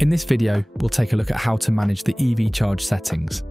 In this video, we'll take a look at how to manage the EV charge settings.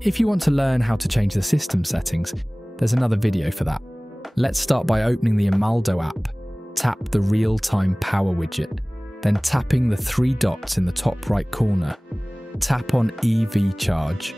If you want to learn how to change the system settings, there's another video for that. Let's start by opening the Emaldo app, tap the real-time power widget, then tapping the three dots in the top right corner. Tap on EV charge.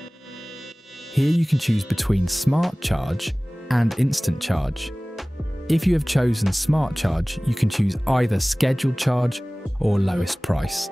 Here you can choose between Smart Charge and Instant Charge. If you have chosen Smart Charge, you can choose either Scheduled Charge or Lowest Price.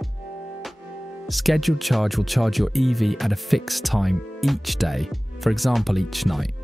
Scheduled charge will charge your EV at a fixed time each day, for example, each night.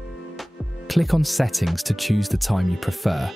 Click on Settings to choose the time you prefer.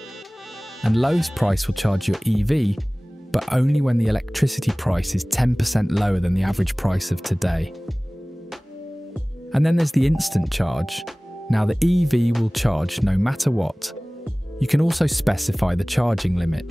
And lowest price will charge your EV, but only when the electricity price is 10% lower than the average price of today. And then there's the instant charge. Now the EV will charge no matter what. You can also specify the charging limit,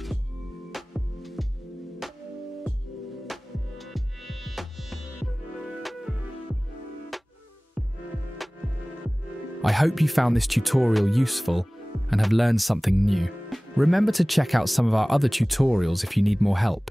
I hope you found this tutorial useful and have learned something new. Remember to check out some of our other tutorials if you need more help.